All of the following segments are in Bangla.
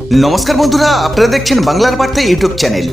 নমস্কার বন্ধুরা, আপনারা দেখছেন বাংলার বার্তা ইউটিউব চ্যানেল।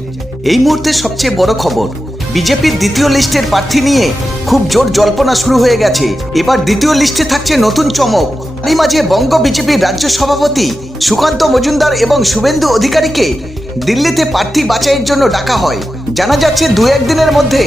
এই মুহূর্তে সবচেয়ে বড় খবর, বিজেপির দ্বিতীয় লিস্টের প্রার্থী নিয়ে খুব জোর জল্পনা শুরু হয়ে গেছে। এবার দ্বিতীয় লিস্টে থাকছে নতুন চমক। এই মাঝে বঙ্গ বিজেপির রাজ্য সভাপতি সুকান্ত মজুমদার এবং শুভেন্দু অধিকারীকে দিল্লিতে প্রার্থী বাছাইয়ের জন্য ডাকা হয়। জানা যাচ্ছে দু একদিনের মধ্যে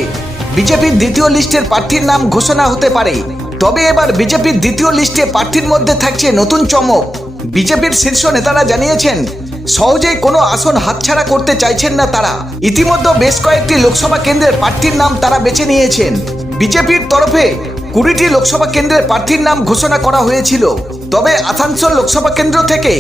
বিজেপির দ্বিতীয় লিস্টের প্রার্থীর নাম ঘোষণা হতে পারে। তবে এবার বিজেপির দ্বিতীয় লিস্টে প্রার্থীর মধ্যে থাকছে নতুন চমক। বিজেপির শীর্ষ নেতারা জানিয়েছেন, সহজেই কোনো আসন হাতছাড়া করতে চাইছেন না তারা। ইতিমধ্যে বেশ কয়েকটি লোকসভা কেন্দ্রের প্রার্থীর নাম তারা বেছে নিয়েছেন। বিজেপির তরফে কুড়িটি লোকসভা কেন্দ্রের প্রার্থীর নাম ঘোষণা করা হয়েছিল। তবে আসানসোল লোকসভা কেন্দ্র থেকে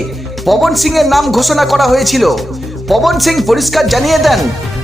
পবন সিং এর নাম ঘোষণা করা হয়েছিল। পবন সিং পরিষ্কার জানিয়ে দেন,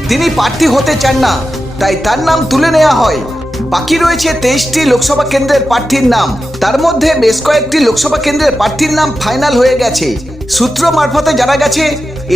তিনি প্রার্থী হতে চান না, তাই তার নাম তুলে নেওয়া হয়। বাকি রয়েছে তেইশটি লোকসভা কেন্দ্রের প্রার্থীর নাম। তার মধ্যে বেশ কয়েকটি লোকসভা কেন্দ্রের প্রার্থীর নাম ফাইনাল হয়ে গেছে। সূত্র মারফতে জানা গেছে,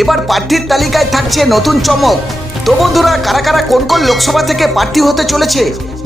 এবার প্রার্থীর তালিকায় থাকছে নতুন চমক। তো বন্ধুরা, কারা কারা কোন কোন লোকসভা থেকে প্রার্থী হতে চলেছে,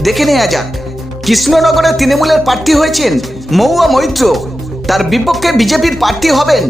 দেখে নেওয়া যাক। কৃষ্ণনগরে তৃণমূলের প্রার্থী হয়েছেন মৌয়া মৈত্র। তার বিপক্ষে বিজেপির প্রার্থী হবেন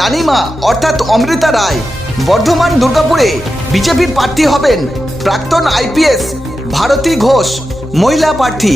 রানীমা, অর্থাৎ অমৃতা রায়। বর্ধমান দুর্গাপুরে বিজেপির প্রার্থী হবেন প্রাক্তন আইপিএস ভারতী ঘোষ। মহিলা প্রার্থী,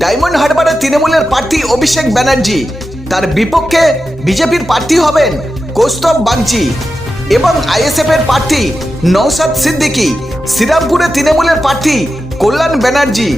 ডায়মন্ড হারবারের তৃণমূলের প্রার্থী অভিষেক ব্যানার্জি, তার বিপক্ষে বিজেপির প্রার্থী হবেন কৌস্তব বাগচি এবং আইএসএফ এর প্রার্থী নৌসাদ সিদ্দিকী। শ্রীরামপুরে তৃণমূলের প্রার্থী কল্যাণ ব্যানার্জি।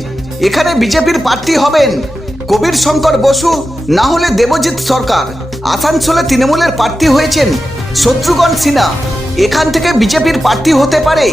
এখানে বিজেপির প্রার্থী হবেন কবির শঙ্কর বসু, না হলে দেবজিৎ সরকার। আসানসোলে তৃণমূলের প্রার্থী হয়েছেন শত্রুঘ্ন সিনহা। এখান থেকে বিজেপির প্রার্থী হতে পারে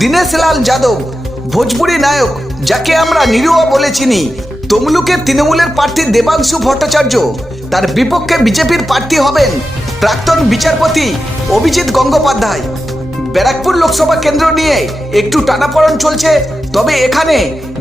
দীনেশ লাল যাদব, ভোজপুরি নায়ক যাকে আমরা নিরুয়া বলে চিনি। তমলুকের তৃণমূলের প্রার্থী দেবাংশু ভট্টাচার্য, তার বিপক্ষে বিজেপির প্রার্থী হবেন প্রাক্তন বিচারপতি অভিজিৎ গঙ্গোপাধ্যায়। ব্যারাকপুর লোকসভা কেন্দ্র নিয়ে একটু টানাপড়ন চলছে, তবে এখানে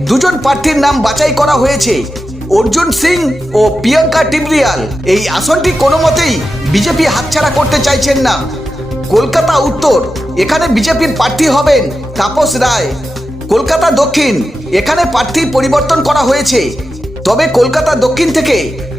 দুজন প্রার্থীর নাম বাছাই করা হয়েছে। অর্জুন সিং ও প্রিয়াঙ্কা টিবরিয়াল এই আসনটি কোনো মতেই বিজেপি হাতছাড়া করতে চাইছেন না। কলকাতা উত্তর, এখানে বিজেপির প্রার্থী হবেন তাপস রায়। কলকাতা দক্ষিণ এখানে প্রার্থী পরিবর্তন করা হয়েছে। তবে কলকাতা দক্ষিণ থেকে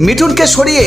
মিঠুনকে সরিয়ে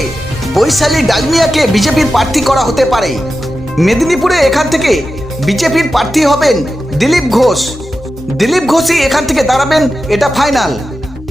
বৈশালী ডালমিয়াকে বিজেপির প্রার্থী করা হতে পারে। মেদিনীপুরে এখান থেকে বিজেপির প্রার্থী হবেন দিলীপ ঘোষ। দিলীপ ঘোষই এখান থেকে দাঁড়াবেন, এটা ফাইনাল।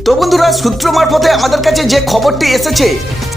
তো বন্ধুরা, সূত্র মারফতে আমাদের কাছে যে খবরটি এসেছে,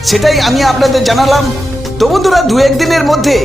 সেটাই আমি আপনাদের জানালাম। তো বন্ধুরা দু একদিনের মধ্যে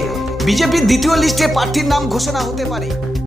বিজেপির দ্বিতীয় লিস্টে প্রার্থীর নাম ঘোষণা হতে পারে।